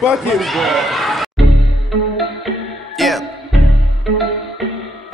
Fuck it, bro. Yeah.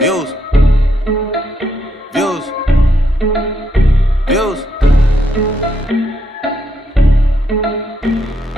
Views. Views. Views.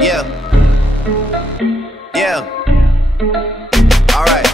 Yeah. Yeah. Alright.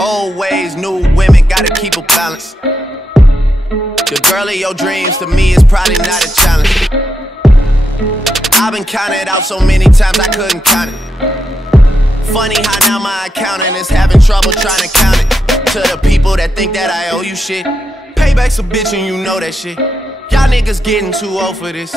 Old ways, new women, gotta keep a balance. The girl of your dreams to me is probably not a challenge. I've been counted out so many times I couldn't count it. Funny how now my accountant is having trouble trying to count it. To the people that think that I owe you shit. Payback's a bitch and you know that shit. Y'all niggas getting too old for this.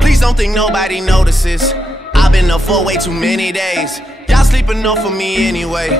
Please don't think nobody notices. I've been up for way too many days. Y'all sleep enough for me anyway.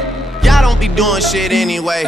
Y'all don't be doing shit anyway.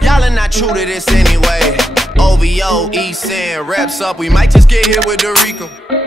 Y'all are not true to this anyway. OVO, East End, reps up. We might just get hit with the Rico.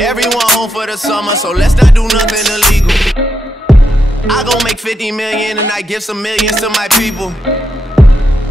Everyone home for the summer, so let's not do nothing illegal. I gon' make 50 million and I give some millions to my people.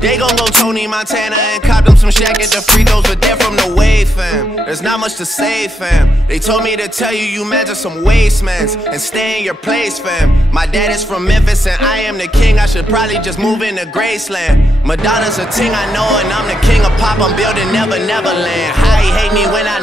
They gon' go Tony Montana and cop them some shack at the free throws, but they're from the wave, fam. There's not much to say, fam. They told me to tell you you measure some wastemans and stay in your place, fam. My dad is from Memphis and I am the king. I should probably just move into Graceland. Madonna's a ting I know and I'm the king of pop. I'm building Never Neverland. How he hate me when I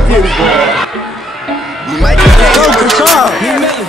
him. Dude, man. fuck it, bro. We might just get Go, hit with Control. the Rico. Me Millie.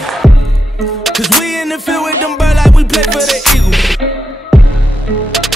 Cause we in the field with them bird like we play for the Eagles.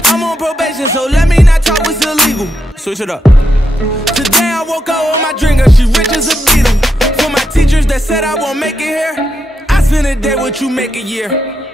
I'm on probation, so let me not talk what's illegal. Switch it up. Today I woke up with my drinker, she rich as a beetle. For my teachers that said I won't make it here, I spend a day what you make a year.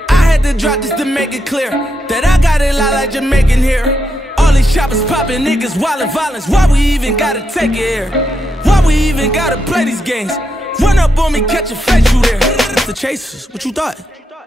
I had to drop this to make it clear that I got it lot like Jamaican here. All these choppers popping, niggas wildin' violence. Why we even gotta take it here? Even gotta play these games? Run up on me, catch a face, you there. It's the chasers, what you thought?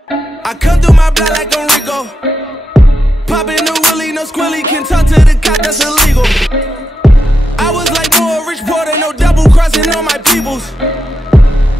I come through my block like Enrico. Poppin' the willy, no squilly, can talk to the cop, that's illegal. I was like more Rich Porter, no double crossing on my peoples.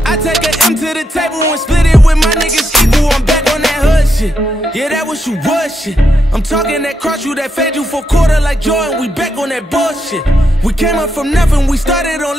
I take a M to the table and split it with my niggas equal. I'm back on that hood shit. Yeah, that was you was shit. I'm talking that cross you that fed you for quarter like Jordan. We back on that bullshit. We came up from nothing. We started on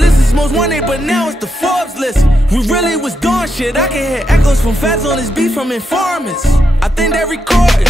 was but now it's the Forbes list. We really was doing shit. I can hear echoes from feds on this beat from informants. I think they recorded.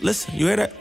Listen, you hear that?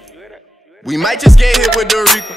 We might just get hit with the Rico.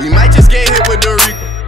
We might just get hit with the Rico.